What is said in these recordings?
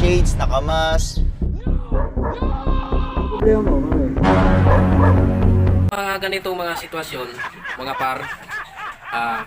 naka-shades, naka-mask. Mga ganitong mga sitwasyon, mga par, ah,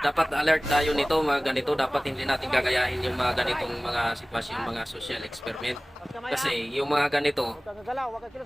dapat alert tayo nito, mga ganito, dapat hindi natin gagayahin yung mga ganitong mga sitwasyon, mga social experiment. Kasi yung mga ganito,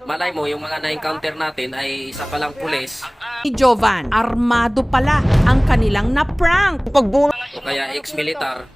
malay mo, yung mga na-encounter natin ay isa palang pulis Ni Jovan, armado pala ang kanilang na-prank. Pagbunga o kaya ex-militar.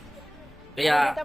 Kaya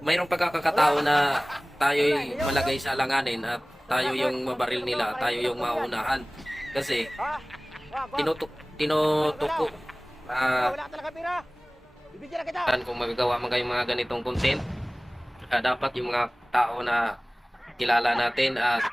mayroong pagkakataon na tayo'y malagay sa alanganin at tayo yung mabaril nila, tayo yung maunahan. Kasi tinutuk tinutuko ah kung magagawa man kayong mga ganitong content ah, dapat yung mga tao na kilala natin at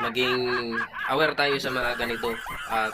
maging aware tayo sa mga ganito at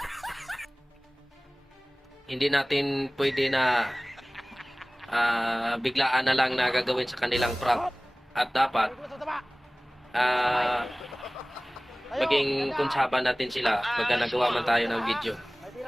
hindi natin pwede na ah, biglaan na lang na gagawin sa kanilang prank. At dapat ah, maging kunsaban natin sila pagka nagawa man tayo ng video.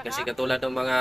Kasi katulad ng mga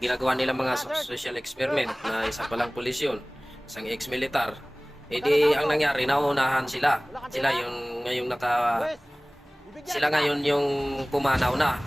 ginagawa nila mga so- social experiment na isa palang pulis yun, isang ex-militar edi ang nangyari naunahan sila. Sila yung ngayong naka sila ngayon yung pumanaw na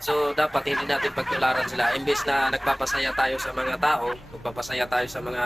So dapat hindi natin pagtularan sila imbes na nagpapasaya tayo sa mga tao, nagpapasaya tayo sa mga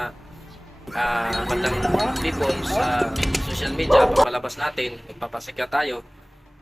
ah bandang people sa social media, papalabas natin, nagpapasaya tayo.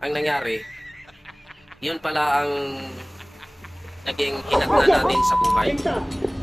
Ang nangyari, yun pala ang naging hinatna natin sa buhay.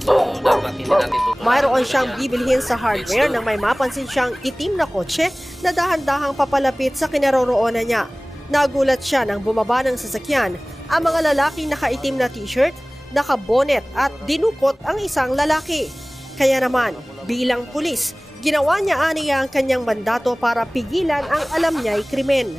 So dapat hindi natin tutularan. Mayroon siyang bibilhin sa hardware nang may mapansin siyang itim na kotse na dahan-dahang papalapit sa kinaroroonan niya. Nagulat siya nang bumaba ng sasakyan ang mga lalaking nakaitim na t-shirt, nakabonet at dinukot ang isang lalaki. Kaya naman, bilang pulis, ginawa niya aniya ang kanyang mandato para pigilan ang alam niya'y krimen.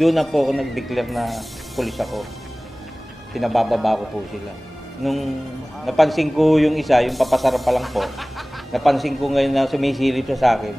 doon na po ako nag-declare na pulis ako. Pinabababa ko po sila. Nung napansin ko yung isa, yung papasara pa lang po, napansin ko ngayon na sumisilip siya sa akin.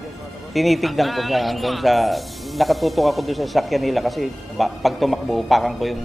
Tinitignan ko siya hanggang sa, nakatutok ako doon sa sakyan nila kasi ba, pag tumakbo, upakan ko yung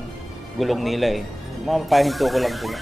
gulong nila eh. Mapahinto ko lang sila.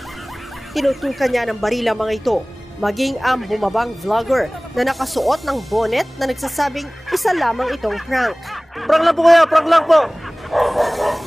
Tinutukan niya ng barila mga ito, maging ang bumabang vlogger na nakasuot ng bonnet na nagsasabing isa lamang itong prank. Prank lang po kuya, prank lang po.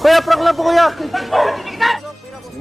Kuya, prank lang po kuya.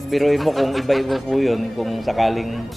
Biruin mo kung iba-iba po yun, kung sakaling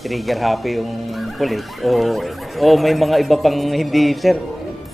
trigger happy yung pulis o o may mga iba pang hindi sir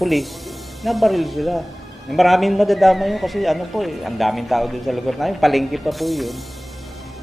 pulis nabaril sila. Maraming madadama yun kasi ano po eh ang daming tao doon sa lugar namin palengke pa po yun.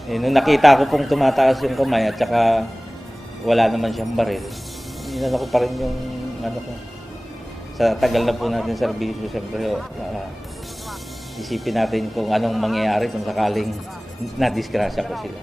Eh, nung nakita ko pong tumataas yung kamay at saka wala naman siyang baril inano ko pa rin yung ano ko. Sa tagal na po natin serbisyo siyempre ah, isipin natin kung anong mangyayari kung sakaling nadisgrasya ko sila.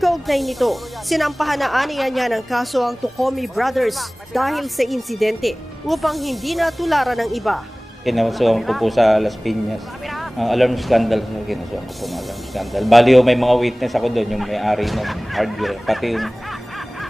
Kaugnay nito, sinampahan na aniya niya ng kaso ang Tucomi Brothers dahil sa insidente upang hindi na tularan ng iba. kinasuhan ko po sa Las Piñas. Ang alarm scandal, kinasuhan ko po ng alarm scandal. Bali, oh, may mga witness ako doon, yung may-ari ng hardware. Pati yung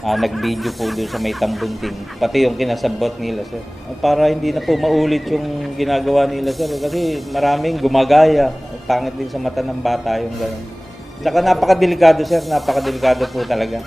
ah, nag-video po doon sa may tambunting. Pati yung kinasabot nila, sir. Ah, Para hindi na po maulit yung ginagawa nila, sir. Kasi maraming gumagaya. Pangit din sa mata ng bata yung gano'n. Saka napakadelikado, sir. Napakadelikado po talaga.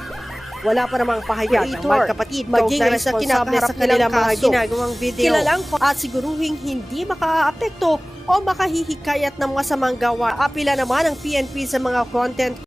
Wala pa namang pahayag ng magkapatid maging sa kinakaharap kanilang mga ginagawang video. Kilalang at siguruhing hindi makaaapekto o makahihikayat ng masamang gawa. Apila naman ang PNP sa mga content